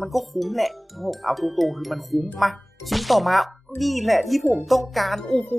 มันก็คุ้มแหละโอ้เอาตรงๆคือมันคุ้มมาชิ้นต่อมานี่แหละที่ผมต้องการโอ้โห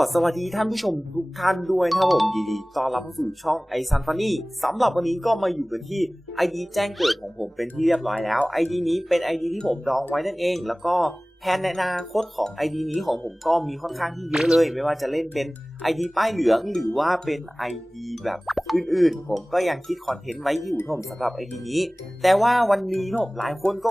ก็สวัสดีท่านผู้ชมทุกท่านด้วยนะครับผมยินดีต้อนรับเข้าสู่ช่องไอซันฟันนี่สำหรับวันนี้ก็มาอยู่กันที่ ID แจ้งเกิดของผมเป็นที่เรียบร้อยแล้ว ID นี้เป็น ID ที่ผมดองไว้นั่นเอง แล้วก็แผนในอนาคตของ ID นี้ของผมก็มีค่อนข้างที่เยอะเลย ไม่ว่าจะเล่นเป็น ID ป้ายเหลืองหรือว่าเป็น ID แบบอื่นๆ ผมก็ยังคิดคอนเทนต์ไว้อยู่ผมสำหรับ ID นี้ แต่ว่าวันนี้ผมหลายคนก็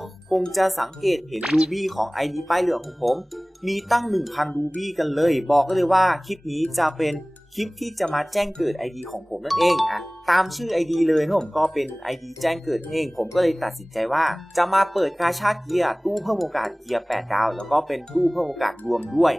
คงจะสังเกตเห็นรูบี้ของ ID ป้ายเหลืองของผม มีตั้ง 1,000รูบี้กันเลย บอกก็เลยว่าคลิปนี้จะเป็นคลิปที่จะมาแจ้งเกิด ID ของผมนั่นเองอะตามชื่อ ID เลยนะผมก็เป็น ID แจ้งเกิดนั่นเอง ผมก็เลยตัดสินใจว่า จะมาเปิดกาชาเกียร์ตู้เพิ่มโอกาสเกียร์8ดาว แล้วก็เป็นตู้เพิ่มโอกาสรวมด้วย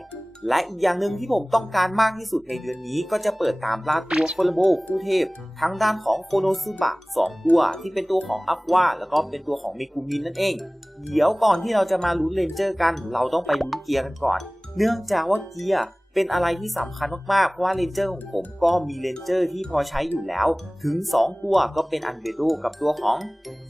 และอีกอย่างหนึ่งที่ผมต้องการมากที่สุดในเดือนนี้ก็จะเปิดตามล่าตัวโคลโบคู่เทพ ทั้งด้านของโคโนซึบะ2ตัวที่เป็นตัวของอัควาแล้วก็เป็นตัวของเมกุมินนั่นเอง เดี๋ยวก่อนที่เราจะมาลุ้นเลนเจอร์กัน เราต้องไปลุ้นเกียร์กันก่อน เนื่องจากว่าเกียร์ เป็นอะไรที่สำคัญมากๆ เพราะว่าเลนเจอร์ของผมก็มีเลนเจอร์ที่พอใช้อยู่แล้ว ถึง 2 ตัวก็เป็นอันเบโดกับตัวของ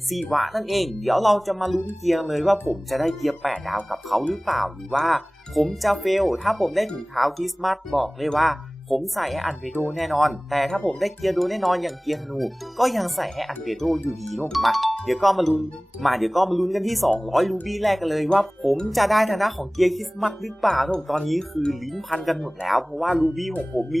ซีวะนั่นเอง เดี๋ยวเราจะมาลุ้นเกียร์เลยว่าผมจะได้เกียร์ 8 ดาวกับเขาหรือเปล่าหรือว่า ผมจะเฟล ถ้าผมได้ถึงเท้าคริสต์มาสบอกเลยว่าผมใส่ให้อันเบโดแน่นอน แต่ถ้าผมได้เกียร์โดแน่นอนอย่างเกียร์ธนู ก็ยังใส่ให้อันเบโดอยู่ดีนุ่มมาเดี๋ยวก็มาลุ้นมาเดี๋ยวก็มาลุ้นกันที่ 200 รูบี้แรกกันเลยว่าผมจะได้ฐานะของเกียร์คริสต์มาสหรือเปล่าทุกตอนนี้คือลิ้นพันกันหมดแล้ว เพราะว่ารูบี้ของผมมี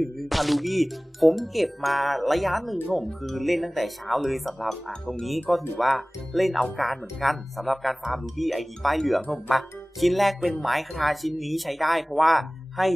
ถึง1,000รูบี้ผมเก็บมาระยะหนึ่งผมคือเล่นตั้งแต่เช้าเลยสำหรับอะตรงนี้ก็ถือว่าเล่นเอาการเหมือนกันสำหรับการฟาร์มรูบี้ไอดีป้ายเหลืองผมมาชิ้นแรกเป็นไม้คาถาชิ้นนี้ใช้ได้ เพราะว่าให้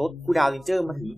ลดคูดาวน์เลนเจอร์มาถึง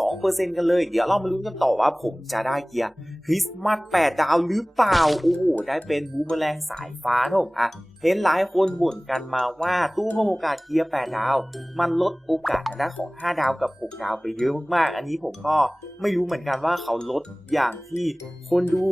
6.2%กันเลย เดี๋ยวเรามาลุ้นกันต่อว่าผมจะได้เกียร์คริสต์มาส8ดาวหรือเปล่า โอ้โห ได้เป็นบูมเมอแรงสายฟ้านะผมอะเห็นหลายคนบ่นกันมาว่าตู้เพิ่มโอกาสเกียร์ 8 ดาว มันลดโอกาสทางด้านของ 5 ดาวกับ 6 ดาวไปเยอะมากๆ อันนี้ผมก็ไม่รู้เหมือนกันว่าเขาลดอย่างที่คนดู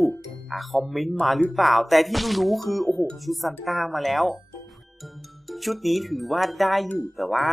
อะคอมเมนต์มาหรือเปล่า แต่ที่รู้ๆคือโอ้โหชุดซันต้ามาแล้วชุดนี้ถือว่าได้อยู่แต่ว่า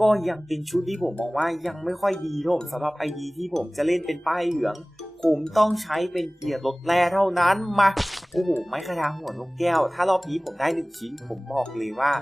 ก็ยังเป็นชุดที่ผมมองว่ายังไม่ค่อยดีนะผมสำหรับไอดีที่ผมจะเล่นเป็นป้ายเหลือง ผมต้องใช้เป็นเกียร์รถแร่เท่านั้นมา โอ้โหไม้คาถาหัวนกแก้ว ถ้ารอบนี้ผมได้หนึ่งชิ้น ผมบอกเลยว่า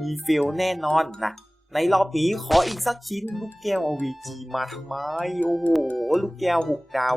มีเฟลแน่นอนนะในรอบนี้ขออีกสักชิ้น ลูกแก้ว OVG มาทำไม โอ้โห ลูกแก้วหกดาว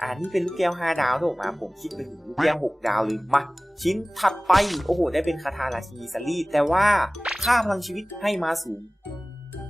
อ่านี่เป็นลูกแก้ว 5 ดาวถูกไหมผมคิดเป็นลูกแก้ว 6 ดาวเลยมา ชิ้นถัดไป โอ้โห ได้เป็นคาถาราชินีซารีแต่ว่าค่าพลังชีวิตให้มาสูง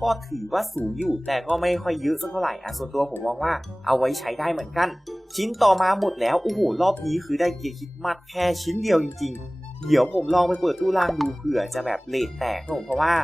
ก็ถือว่าสูงอยู่ แต่ก็ไม่ค่อยเยอะสักเท่าไหร่อะส่วนตัวผมมองว่าเอาไว้ใช้ได้เหมือนกัน ชิ้นต่อมาหมดแล้วโอ้โหรอบนี้คือได้เกียร์คิดมัดแค่ชิ้นเดียวจริง ๆ เดี๋ยวผมลองไปเปิดตู้ล่างดูเผื่อจะแบบเลทแตกนะผมเพราะว่า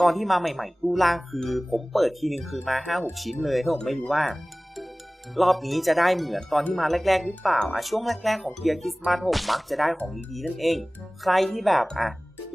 ตอนที่มาใหม่ๆตู้ล่างคือ ผมเปิดทีนึงคือมา 5-6 ชิ้นเลยถ้าผมไม่รู้ว่า รอบนี้จะได้เหมือนตอนที่มาแรก ๆ หรือเปล่าอะช่วงแรก ๆ ของเกียร์คริสต์มาสผมมักจะได้ของดีๆนั่นเอง ใครที่แบบอะ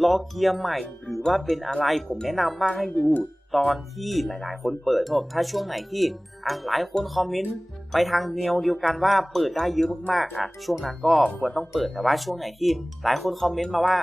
รอเกียร์ใหม่หรือว่าเป็นอะไรผมแนะนำว่าให้ดู ตอนที่หลาย ๆ คนเปิดผมถ้าช่วงไหนที่อะหลายคนคอมเมนต์ไปทางแนวเดียวกันว่าเปิดได้เยอะมากๆอะช่วงนั้นก็ควรต้องเปิดแต่ว่าช่วงไหนที่หลายคนคอมเมนต์มาว่า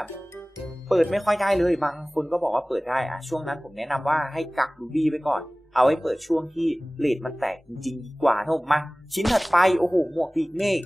เปิดไม่ค่อยได้เลยบางคนก็บอกว่าเปิดได้อะช่วงนั้นผมแนะนำว่าให้กักรูบี้ไว้ก่อน เอาไว้เปิดช่วงที่เลทมันแตกจริงๆดีกว่าถ้าผมมา ชิ้นถัดไปโอ้โหหมวกปีกเมฆ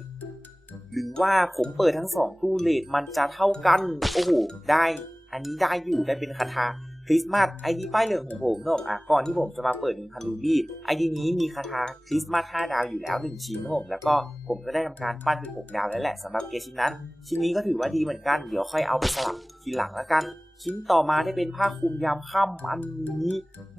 หรือว่าผมเปิดทั้งสองตู้เลทมันจะเท่ากัน โอ้โหได้ อันนี้ได้อยู่ได้เป็นคาถา คริสต์มาสไอดีป้ายเหลืองของผมเนอะอะก่อนที่ผมจะมาเปิด1 0 0 0รูบี้ไอดีนี้มีคาถาคริสต์มาส5ดาวอยู่แล้ว 1 ชิ้นนะผมแล้วก็ผมก็ได้ทำการปั้นเป็น6ดาวแล้วแหละสำหรับเกชิ้นนั้น ชิ้นนี้ก็ถือว่าดีเหมือนกันเดี๋ยวค่อยเอาไปสลับทีหลังแล้วกัน ชิ้นต่อมาได้เป็นผ้าคลุมยามค่ำอันนี้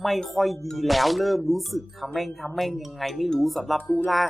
ไม่ค่อยดีแล้วเริ่มรู้สึกทำแม่งทำแม่งยังไงไม่รู้สำหรับตู้ล่าง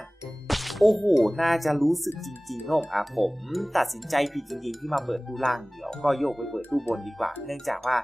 โอ้โห น่าจะรู้สึกจริงๆนะผมอะผม ตัดสินใจผิดจริงๆ ที่มาเปิดตู้ล่างเดี๋ยวก็โยกไปเปิดตู้บนดีกว่า เนื่องจากว่า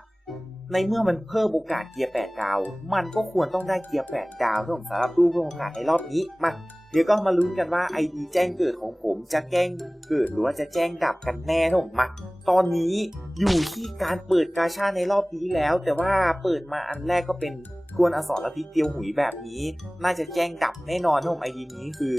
ในเมื่อมันเพิ่มโอกาสเกียร์8ดาว มันก็ควรต้องได้เกียร์8ดาวนะผมสำหรับตู้เพิ่มโอกาสในรอบนี้มาเดี๋ยวก็มาลุ้นกันว่า ID แจ้งเกิดของผมจะแจ้งเกิดหรือว่าจะแจ้งดับกันแน่นะผมมาตอนนี้อยู่ที่การเปิดกาชาในรอบนี้แล้ว แต่ว่าเปิดมาอันแรกก็เป็นทวนอสรพิษเตียวหุยแบบนี้ น่าจะแจ้งดับแน่นอนถ้าผมไอดีนี้คือ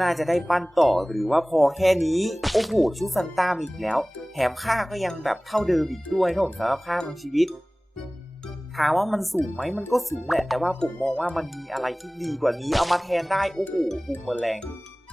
น่าจะได้ปั้นต่อหรือว่าพอแค่นี้ โอ้โหชุดซันต้ามีอีกแล้ว แถมค่าก็ยังแบบเท่าเดิมอีกด้วยถ้าผมสารภาพของชีวิต ถามว่ามันสูงไหมมันก็สูงแหละ แต่ว่าผมมองว่ามันมีอะไรที่ดีกว่านี้ เอามาแทนได้ โอ้โหบูมเมอร์แรง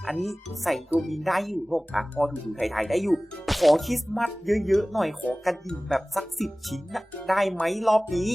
อันนี้ใส่ตัวบินได้อยู่ผมอะพอถูๆไทยๆได้อยู่ ขอคริสต์มาสเยอะๆหน่อยขอกระดิ่งแบบสักสิบชิ้นนะได้ไหมรอบนี้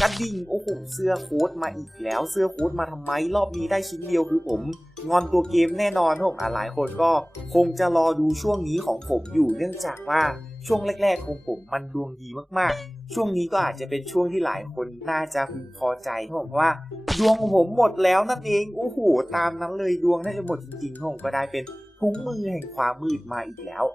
กระดิ่งโอ้โหเสื้อโค้ดมาอีกแล้ว เสื้อโค้ดมาทำไมรอบนี้ได้ชิ้นเดียวคือผม งอนตัวเกมแน่นอนผมอะหลายคนก็คงจะรอดูช่วงนี้ของผมอยู่เนื่องจากว่า ช่วงแรกๆของผมมันดวงดีมากๆ ช่วงนี้ก็อาจจะเป็นช่วงที่หลายคนน่าจะพึงพอใจเพราะผมว่า ดวงของผมหมดแล้วนั่นเองโอ้โหตามนั้นเลยดวงน่าจะหมดจริงๆผมก็ได้เป็นถุงมือแห่งความมืดมาอีกแล้ว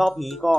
รอบนี้ก็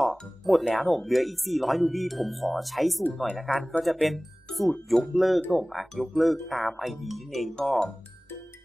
หมดแล้วผมเหลืออีก 400รูบี้ผมขอใช้สูตรหน่อยละกัน ก็จะเป็นสูตรยกเลิกผมอะยกเลิกตาม ID นั่นเองก็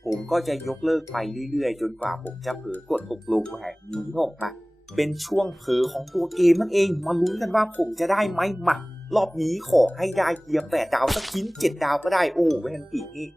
ผมก็จะยกเลิกไปเรื่อยๆ จนกว่าผมจะเผลอกดตกลงแห่งนี้ผมมา เป็นช่วงเผลอของตัวเกมนั่นเอง มาลุ้นกันว่าผมจะได้ไหมหมัดรอบนี้ขอให้ได้เกียร์แปดดาวสักชิ้นเจ็ดดาวก็ได้โอ้แวนปีกนี่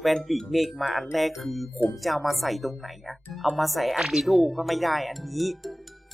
แวนปีกเมกมาอันแรกคือ ผมจะเอามาใส่ตรงไหนอะเอามาใส่อันเบโดก็ไม่ได้อันนี้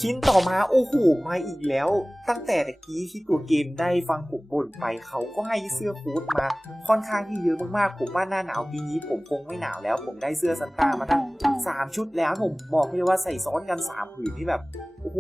ชิ้นต่อมาโอ้โหมาอีกแล้ว ตั้งแต่ตะกี้ที่ตัวเกมได้ฟังผมบ่นไปเขาก็ให้เสื้อโค้ทมาค่อนข้างที่เยอะมากๆ ผมว่าหน้าหนาวปีนี้ผมคงไม่หนาวแล้ว ผมได้เสื้อซันต้ามาตั้งสามชุดแล้วผมบอกเลยว่าใส่ซ้อนกันสามผืนที่แบบโอ้โห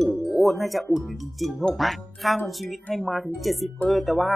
น่าจะอุ่นจริงๆผมค่าของชีวิตให้มาถึง 70เปอร์แต่ว่า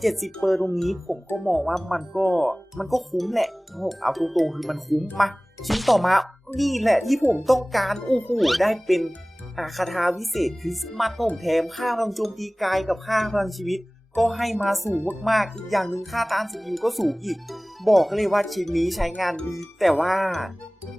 70 เปอร์ตรงนี้ผมก็มองว่ามันก็มันก็คุ้มแหละผมเอาตรงๆคือมันคุ้มมาชิ้นต่อมานี่แหละที่ผมต้องการโอ้โหได้เป็นอาคาทาวิเศษคริสต์มาสผมแถมค่าพลังโจมตีกายกับค่าพลังชีวิต ก็ให้มาสูงมากๆอีกอย่างหนึ่งค่าต้านสกิลก็สูงอีก บอกเลยว่าชิ้นนี้ใช้งานดี แต่ว่า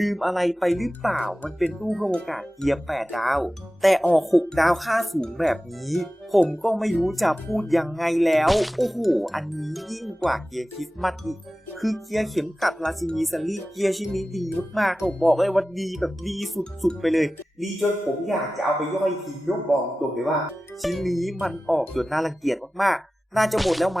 ลืมอะไรไปหรือเปล่า มันเป็นตู้เพิ่มโอกาสเกียร์8ดาว แต่ออก6ดาวค่าสูงแบบนี้ ผมก็ไม่รู้จะพูดยังไงแล้ว โอ้โห อันนี้ยิ่งกว่าเกียร์คริสต์มาสอีก คือเกียร์เข็มกัดลาซินีซันลี่เกียร์ชิ้นนี้ดีมากๆผมบอกเลยว่าดีแบบดีสุดๆไปเลย ดีจนผมอยากจะเอาไปย่อยทิ้งยกบอกตรงเลยว่า ชิ้นนี้มันออกจนน่ารังเกียจมากๆ น่าจะหมดแล้วไหม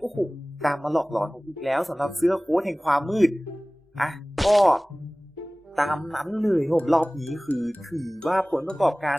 โอ้โหตามมาหลอกหลอนผมอีกแล้วสำหรับเสื้อโค้ทแห่งความมืดอะก็ตามนั้นเลยผมรอบนี้คือถือว่าผลประกอบการ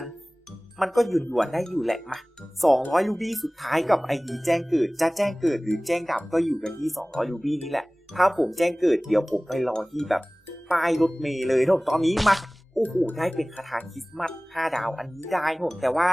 มันก็หยุ่นหยวนได้อยู่แหละมา200รูบี้สุดท้ายกับ ID แจ้งเกิดจะแจ้งเกิดหรือแจ้งดับก็อยู่กันที่ 200รูบี้นี่แหละ ถ้าผมแจ้งเกิดเดี๋ยวผมไปรอที่แบบป้ายรถเมล์เลยผมตอนนี้มาโอ้โหได้เป็นคาถาคริสต์มาส5ดาวอันนี้ได้ผมแต่ว่า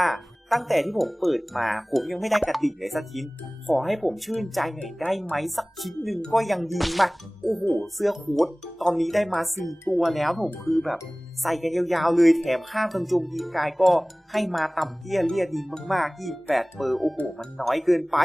ตั้งแต่ที่ผมเปิดมาผมยังไม่ได้กระดิ่งเลยสักชิ้น ขอให้ผมชื่นใจหน่อยได้ไหมสักชิ้นหนึ่งก็ยังดีมากโอ้โห เสื้อโค้ทตอนนี้ได้มา4ตัวแล้วผมคือแบบ ใส่กันยาวๆเลยแถมค่าบรรจุดีกายก็ให้มาต่ำเตี้ยเลี่ยดีมากๆที่8เปอร์โอ้โห มันน้อยเกินไป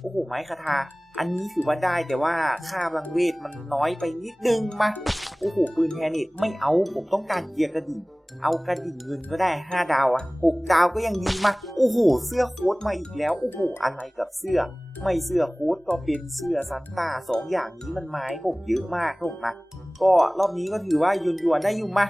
โอ้โหไม้คาถาอันนี้ถือว่าได้แต่ว่าค่าพลังเวทมันน้อยไปนิดนึงมา โอ้โหปืนแฮนิตไม่เอาผมต้องการเกียร์กระดิ่ง เอากระดิ่งเงินก็ได้ 5 ดาวอะ6ดาวก็ยังดีมากโอ้โห เสื้อโค้ทมาอีกแล้วโอ้โหอะไรกับเสื้อ ไม่เสื้อโค้ทก็เป็นเสื้อซันต้าสองอย่างนี้มันไม้ผมเยอะมากผมนะก็รอบนี้ก็ถือว่ายุนยวนได้อยู่มา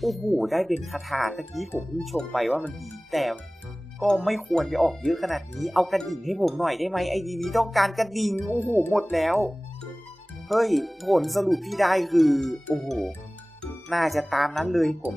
โอ้โหได้เป็นคาถาตะกี้ผมเพิ่งชมไปว่ามันดีแต่ก็ไม่ควรจะออกเยอะขนาดนี้ เอากระดิ่งให้ผมหน่อยได้ไหมไอดีนี้ต้องการกระดิ่ง โอ้โห หมดแล้ว เฮ้ย ผลสรุปที่ได้คือ โอ้โห น่าจะตามนั้นเลยผม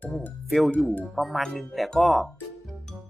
โอ้โห เฟลอยู่ประมาณนึง แต่ก็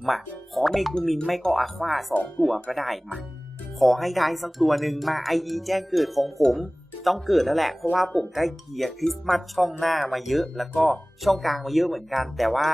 มาขอเมกูมินไม่ก็อาควาสองตัวก็ได้มาขอให้ได้สักตัวหนึ่งมาไอดีแจ้งเกิดของผม ต้องเกิดแล้วแหละ เพราะว่าผมได้เกียร์คริสต์มาสช่องหน้ามาเยอะ แล้วก็ช่องกลางมาเยอะเหมือนกัน แต่ว่า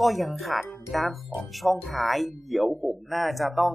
ก็ยังขาดทางด้านของช่องท้าย เดี๋ยวผมน่าจะต้อง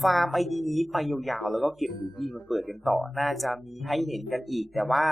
ฟาร์มไอดีนี้ไปยาวๆ แล้วก็เก็บดูดีมาเปิดกันต่อ น่าจะมีให้เห็นกันอีก แต่ว่า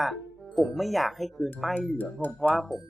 ผมไม่อยากให้เกินป้ายเหลืองผมเพราะว่าผม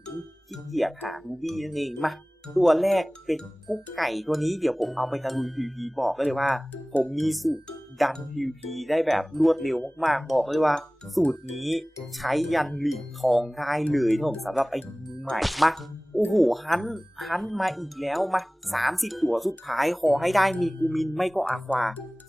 ขี้เกียจหาดูบี้นั่นเองมา ตัวแรกเป็นกุ๊กไก่ตัวนี้เดี๋ยวผมเอาไปตะลุย PVP บอกก็เลยว่า ผมมีสูตรดัน PVP ได้แบบรวดเร็วมากๆ บอกเลยว่า สูตรนี้ใช้ยันหลีกทองได้เลยนะผมสำหรับไอ้มือใหม่มาโอ้โหฮันฮันมาอีกแล้วมา30 ตัวสุดท้ายขอให้ได้มีกูมินไม่ก็อาควา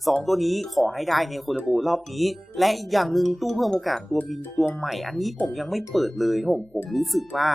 สองตัวนี้ขอให้ได้ในโคลโบรอบนี้ และอีกอย่างหนึ่งตู้เพิ่มโอกาสตัวบินตัวใหม่ อันนี้ผมยังไม่เปิดเลยผมผมรู้สึกว่า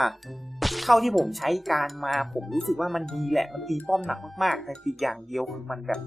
เท่าที่ผมใช้การมาผมรู้สึกว่ามันดีแหละ มันตีป้อมหนักมากๆ แต่ติดอย่างเดียวคือมันแบบ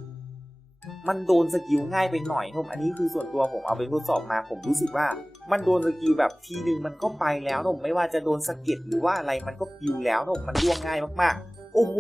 มันโดนสกิลง่ายไปหน่อยผมอันนี้คือส่วนตัวผมเอาไปทดสอบมา ผมรู้สึกว่ามันโดนสกิลแบบทีนึงมันก็ไปแล้วผมไม่ว่าจะโดนสะเก็ดหรือว่าอะไรมันก็ปิวแล้วผมมันล่วงง่ายมากๆ โอ้โห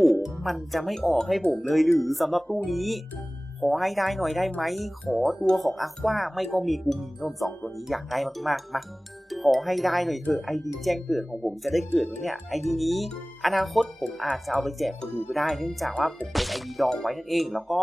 มันจะไม่ออกให้ผมเลยหรือสำหรับตู้นี้ ขอให้ได้หน่อยได้ไหม ขอตัวของอาควาไม่ก็มีกูมีนมสองตัวนี้อยากได้มากๆมา ขอให้ได้หน่อยเถอะไอดีแจ้งเกิดของผมจะได้เกิดไหมเนี่ยไอดีนี้ อนาคตผมอาจจะเอาไปแจกคนดูก็ได้ เนื่องจากว่าผมเป็นไอดีดองไว้นั่นเอง แล้วก็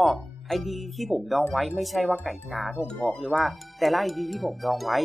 ไอดีที่ผมดองไว้ไม่ใช่ว่าไก่กาผมบอกเลยว่า แต่ละไอดีที่ผมดองไว้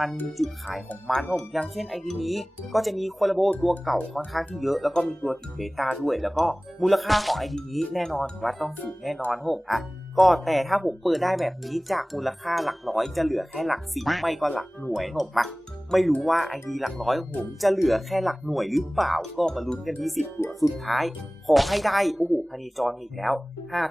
มันมีจุดขายของมันผมอย่างเช่นไอดีนี้ ก็จะมีโคลาโบตัวเก่าค่อนข้างที่เยอะ แล้วก็มีตัวติดเบต้าด้วย แล้วก็มูลค่าของไอดีนี้แน่นอนว่าต้องสูงแน่นอนผมอะก็แต่ถ้าผมเปิดได้แบบนี้จากมูลค่าหลักร้อยจะเหลือแค่หลักสิบไม่ก็หลักหน่วยผมมาไม่รู้ว่าไอดีหลักร้อยของผมจะเหลือแค่หลักหน่วยหรือเปล่าก็มาลุ้นกันที่สิบตัวสุดท้าย ขอให้ได้ โอ้โหพนีจรอีกแล้วห้า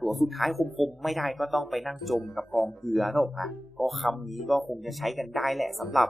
ตัวสุดท้ายคมๆ ไม่ได้ก็ต้องไปนั่งจมกับกองเกลือนะผมอะก็คำนี้ก็คงจะใช้กันได้แหละสำหรับ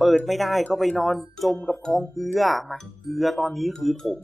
เปิดไม่ได้ก็ไปนอนจมกับกองเกลือมาเกลือตอนนี้คือผม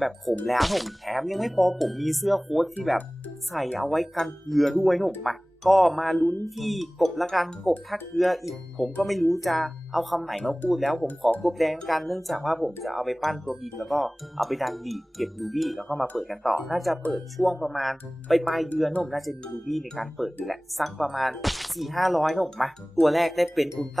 แบบผมแล้วผมแถมยังไม่พอผมมีเสื้อโค้ทที่แบบใส่เอาไว้กันเกลือด้วยนะผมมา ก็มาลุ้นที่กบละกันกบถ้าเกลืออีก ผมก็ไม่รู้จะเอาคำไหนมาพูดแล้วผมขอกบแดงกันเนื่องจากว่าผมจะเอาไปปั้นตัวบินแล้วก็เอาไปดันดีเก็บรูบี้แล้วก็มาเปิดกันต่อ น่าจะเปิดช่วงประมาณไปปลายเดือนนมน่าจะมีรูบี้ในการเปิดอยู่แหละสักประมาณ 4 5 0 0นะผมมาตัวแรกได้เป็นอุลต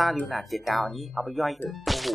ร้าลิวนาเจ็ดดาวอันนี้เอาไปย่อยเถอะโอ้โห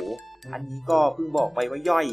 อันนี้ก็เพิ่งบอกไปว่าย่อย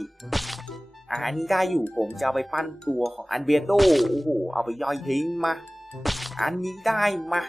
อ่าอันนี้ได้อยู่ผมจะเอาไปปั้นตัวของอันเบียโตโอ้โหเอาไปย่อยทิ้งมา อันนี้ได้มา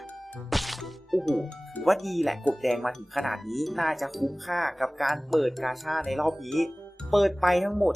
โอ้โหถือว่าดีแหละกบแดงมาถึงขนาดนี้น่าจะคุ้มค่ากับการเปิดกาชาในรอบนี้ เปิดไปทั้งหมด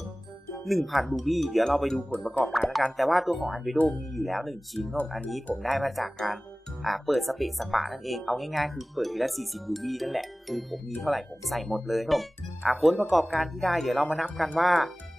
1,000รูบี้เดี๋ยวเราไปดูผลประกอบการแล้วกัน แต่ว่าตัวของอันเบโดมีอยู่แล้ว 1 ชิ้นครับอันนี้ผมได้มาจากการอ่าเปิดสเปซสปานั่นเองเอาง่ายๆคือเปิดทีละ 40รูบี้นั่นแหละคือผมมีเท่าไหร่ผมใส่หมดเลยครับผมอ่าผลประกอบการที่ได้เดี๋ยวเรามานับกันว่า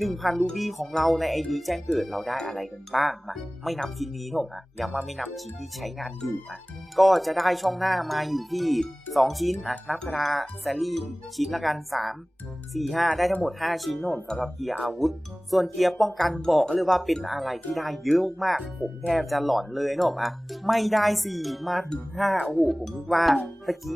1,000 รูบี้ของเราใน ID แจ้งเกิดเราได้อะไรกันบ้างมาไม่นับชิ้นนี้ผมนะย้ำว่าไม่นับชิ้นที่ใช้งานอยู่อะก็จะได้ช่องหน้ามาอยู่ที่ 2 ชิ้นอะนับคาราแซลลี่ชิ้นละกัน 3 4 5 ได้ทั้งหมด 5 ชิ้นโน่นสำหรับเกียร์อาวุธ ส่วนเกียร์ป้องกันบอกเลยว่าเป็นอะไรที่ได้เยอะมาก ผมแทบจะหลอนเลยนะผมอะไม่ได้ 4 มาถึง 5 โอ้โห ผมนึกว่าตะกี้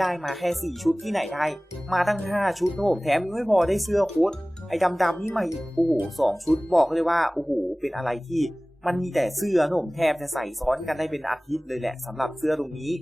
ได้มาแค่ 4 ชุดที่ไหนได้ มาตั้ง 5 ชุดนะผมแถมยังไม่พอได้เสื้อโค้ท ไอ้ดำๆนี่มาอีกโอ้โหสองชุดบอกเลยว่าโอ้โหเป็นอะไรที่มันมีแต่เสื้อนะผมแทบจะใส่ซ้อนกันได้เป็นอาทิตย์เลยแหละสำหรับเสื้อตรงนี้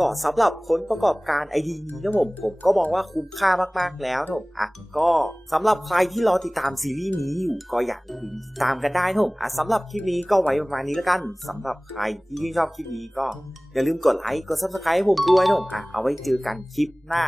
ก็สำหรับผลประกอบการ ID นี้นะผมผมก็มองว่าคุ้มค่ามากๆแล้วนะผมอะก็สำหรับใครที่รอติดตามซีรีส์นี้อยู่ก็อยากติดตามกันได้นะผมอะสำหรับคลิปนี้ก็ไว้ประมาณนี้แล้วกันสำหรับใครที่ชื่นชอบคลิปนี้ก็อย่าลืมกดไลค์กด subscribe ให้ผมด้วยนะผมอะเอาไว้เจอกันคลิปหน้า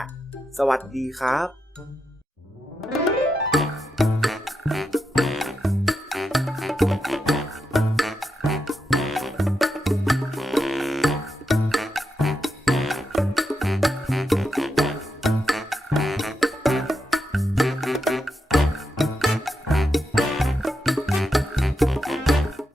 สวัสดีครับ